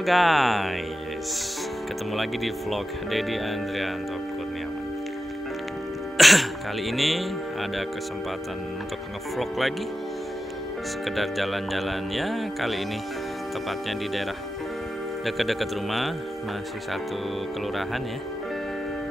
Guys, ketemu lagi di vlog Dedi Andrianto Kurniawan. Kali ini ada kesempatan untuk ngevlog lagi, sekedar jalan-jalan ya. Kali ini tepatnya di daerah dekat-dekat rumah, masih satu kelurahan ya.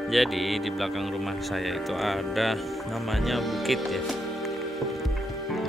Jadi di belakang rumah saya itu ada namanya bukit ya.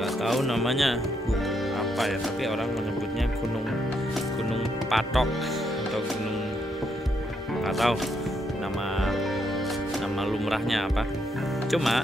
Gak tahu namanya apa ya, tapi orang menyebutnya gunung patok atau gunung nggak tahu nama nama lumrahnya apa. Cuma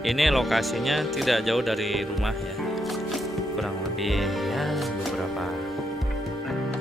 ini lokasinya tidak jauh dari rumah ya. Kurang lebih ya beberapa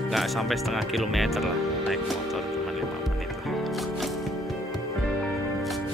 nggak sampai setengah kilometer lah naik motor cuma lima menit lah.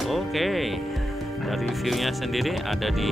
Oke dari viewnya sendiri ada di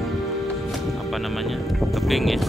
apa namanya tebing ya.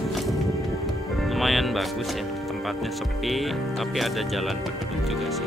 Lumayan bagus ya tempatnya sepi tapi ada jalan penduduk juga sih.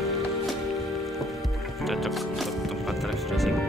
Cocok untuk tempat refreshing.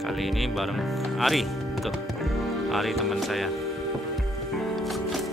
Kali ini bareng Ari tuh. Ari teman saya.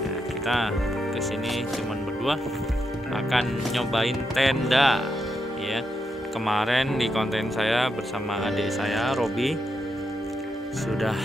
Ya, kita ke sini cuman berdua. Akan nyobain tenda ya. Kemarin di konten saya bersama adik saya Robi sudah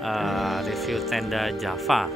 uh, review tenda Java.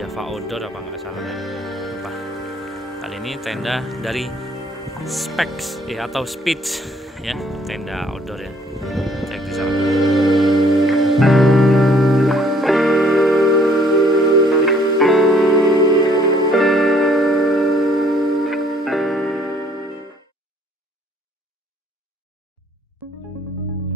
Java outdoor apa nggak salah ya kali ini tenda dari Specs ya atau Speech ya. Tenda outdoor ya. Cek di sana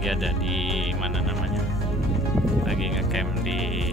lagi ada di mana namanya? Lagi ngecamp di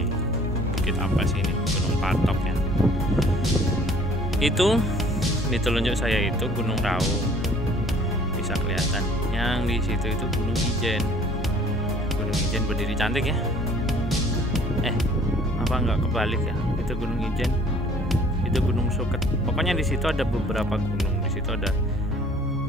bukit apa sih ini? Gunung Patok ya. Itu di telunjuk saya itu Gunung Raung. Bisa kelihatan. Yang di situ itu Gunung Ijen. Gunung Ijen berdiri cantik ya. Eh, apa nggak kebalik ya? Itu Gunung Ijen. Itu Gunung Suket. Pokoknya di situ ada beberapa gunung. Di situ ada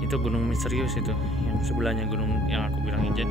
itu gunung misterius itu yang sebelahnya gunung yang aku bilang Ijen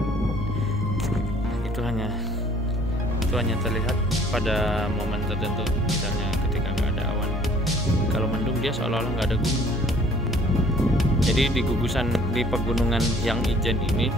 itu hanya itu hanya terlihat pada momen tertentu misalnya ketika nggak ada awan. Kalau mendung dia seolah-olah nggak ada gunung. Jadi di gugusan di pegunungan yang Ijen ini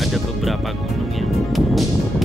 ada beberapa gunung yang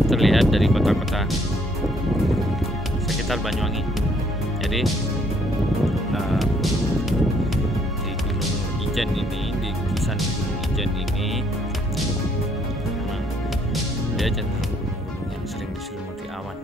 terlihat dari kota-kota sekitar Banyuwangi. Jadi eh, di Gunung Ijen ini gugusan Gunung Ijen ini memang dia cenderung gunung-gunung yang sering diselimuti awan.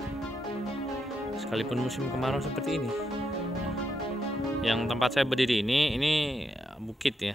Sekalipun musim kemarau seperti ini. Yang tempat saya berdiri ini ini bukit ya.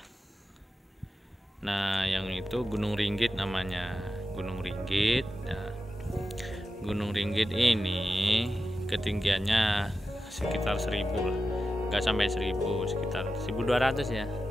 Nah yang itu Gunung Ringgit namanya. Gunung Ringgit. Nah, Gunung Ringgit ini ketinggiannya sekitar 1000 lah. Nggak sampai 1000 sekitar 1200 ya ya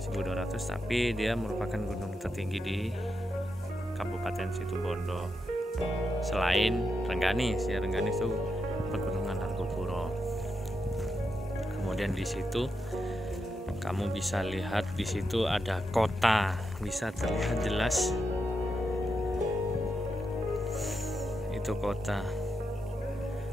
1200 tapi dia merupakan gunung tertinggi di Kabupaten Situbondo. Selain Rengganis ya Rengganis itu pegunungan Argopuro. Kemudian di situ kamu bisa lihat di situ ada kota. Bisa terlihat jelas. Itu kota.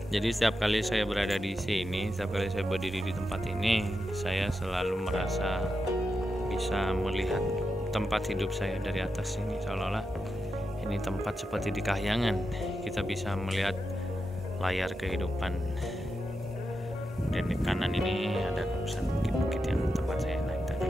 Jadi setiap kali saya berada di sini setiap kali saya berdiri di tempat ini saya selalu merasa bisa melihat tempat hidup saya dari atas sini seolah-olah ini tempat seperti di kahyangan. Kita bisa melihat layar kehidupan. Dan di kanan ini ada gugusan bukit-bukit yang tempat saya naik tadi.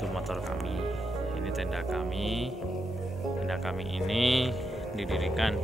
Itu motor kami. Ini tenda kami. Tenda kami ini didirikan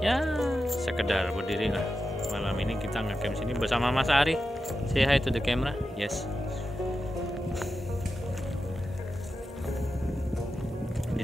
ya sekedar berdiri lah. Malam ini kita ngecamp sini bersama Mas Ari. Say hi to the camera. Yes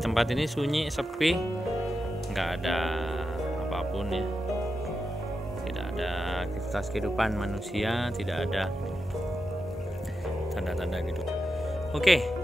tempat ini sunyi sepi. Nggak ada apa pun ya. Tidak ada aktivitas kehidupan manusia tidak ada tanda-tanda gitu. Oke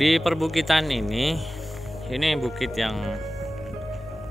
di perbukitan ini ini bukit yang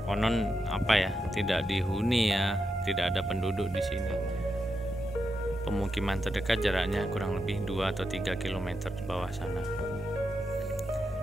konon apa ya tidak dihuni ya tidak ada penduduk di sini. Pemukiman terdekat jaraknya kurang lebih 2 atau 3 km di bawah sana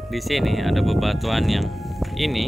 di sini ada bebatuan yang ini.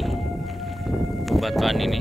Bebatuan ini.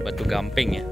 Batu gamping ya.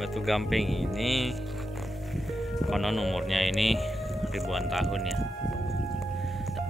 Batu gamping ini. Konon umurnya ini ribuan tahun ya.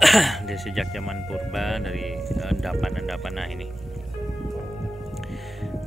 Dia sejak zaman purba dari endapan-endapan nah ini.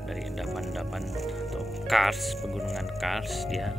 Dari endapan-endapan atau kars pegunungan kars dia.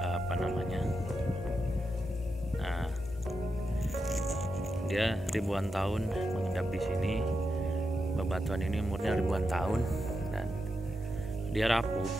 Apa namanya dia ribuan tahun mengendap di sini. Bebatuan ini umurnya ribuan tahun dan dia rapuh.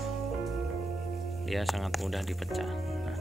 Dia sangat mudah dipecah. Nah,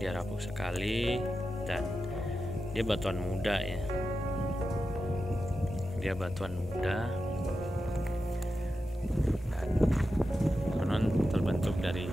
dia rapuh sekali dan dia batuan muda ya. Dia batuan muda. Dan konon terbentuk dari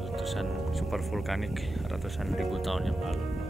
letusan super vulkanik ratusan ribu tahun yang lalu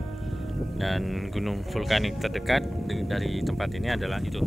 dan gunung vulkanik terdekat dari tempat ini adalah itu.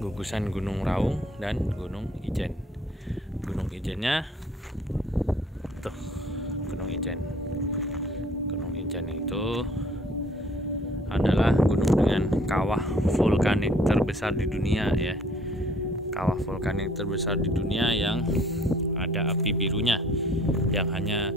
Gugusan Gunung Raung dan Gunung Ijen. Gunung Ijennya tuh Gunung Ijen. Gunung Ijen itu adalah gunung dengan kawah vulkanik terbesar di dunia ya. Kawah vulkanik terbesar di dunia yang ada api birunya yang hanya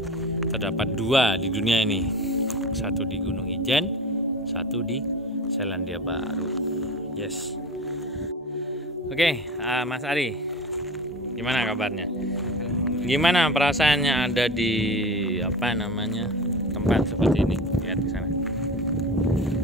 terdapat dua di dunia ini satu di Gunung Ijen satu di Selandia Baru. Yes. Oke uh, Mas Ari gimana kabarnya? Gimana perasaannya ada di apa namanya tempat seperti ini? Lihat di sana.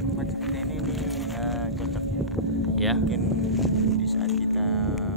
Tempat seperti ini nih uh, cocok ya. Ya. Mungkin di saat kita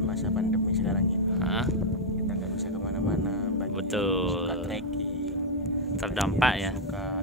masa pandemi sekarang ini Ah, kita nggak bisa ke mana-mana. Betul. suka trekking terdampak ya. suka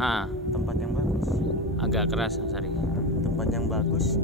ha. Tempat yang bagus. Agak keras Ari tempat yang bagus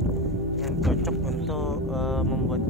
yang cocok untuk uh, membuat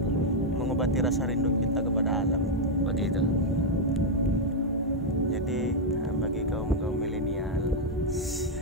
mengobati rasa rindu kita kepada alam. Begitu. Jadi uh, bagi kaum kaum milenial.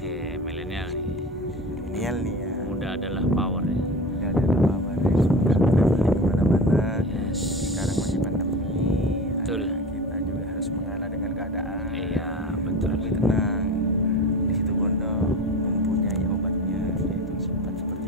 Eh milenial nih. Milenial nih ya. Muda adalah power ya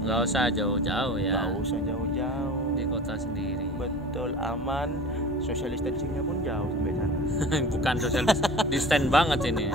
nggak usah jauh-jauh ya. Nggak usah jauh-jauh. Di kota sendiri. Betul aman. Social distancingnya pun jauh sampai sana. Bukan social distance banget ini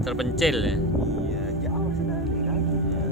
terpencil ya. Iya jauh sekali kan.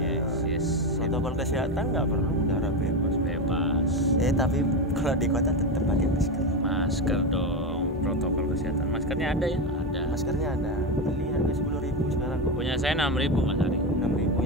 Yes yes. Protokol kesehatan nggak perlu udara bebas. Bebas. Eh tapi kalau di kota tetap pakai masker. Masker dong. Protokol kesehatan maskernya ada ya? Ada. Maskernya ada. Beli harga sepuluh ribu sekarang kok. Punya saya 6000 mas Ari enam ribu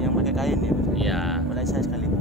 yang pakai kain ya iya. Mulai saya sekali bu.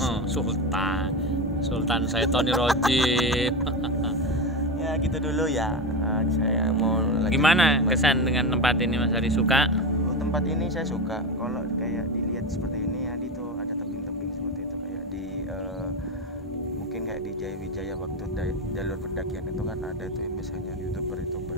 Oh, Sultan. Sultan saya Tony Rojib. Ya gitu dulu ya. Ah, saya mau lanjut gimana kesan dengan tempat ini mas Ari? Suka? Oh, tempat ini saya suka. Kalau kayak dilihat seperti ini ya itu ada tebing-tebing seperti itu. Kayak di eh, mungkin kayak di Jaya Wijaya waktu jalur pendakian itu kan ada itu yang biasanya youtuber youtuber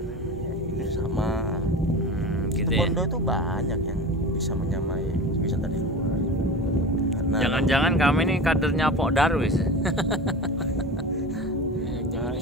ini sama hmm, gitu Situ ya? Bondo itu banyak yang bisa menyamai wisata di luar karena jangan-jangan kami ini kadernya Pok Darwis.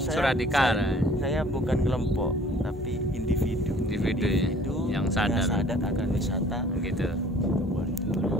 Saya- Suradikara. saya, saya bukan kelompok tapi individu. Individu ya, yang sadar. sadar akan wisata. Gitu.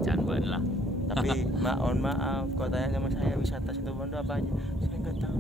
Jangan lah. Tapi mohon maaf kau tanya sama saya wisata situ Bondo apa aja? Saya nggak tahu.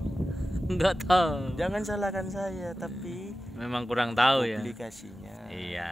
Nggak tahu. Jangan salahkan saya tapi memang kurang tahu ya. publikasinya. Iya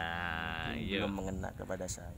iya. belum mengena kepada saya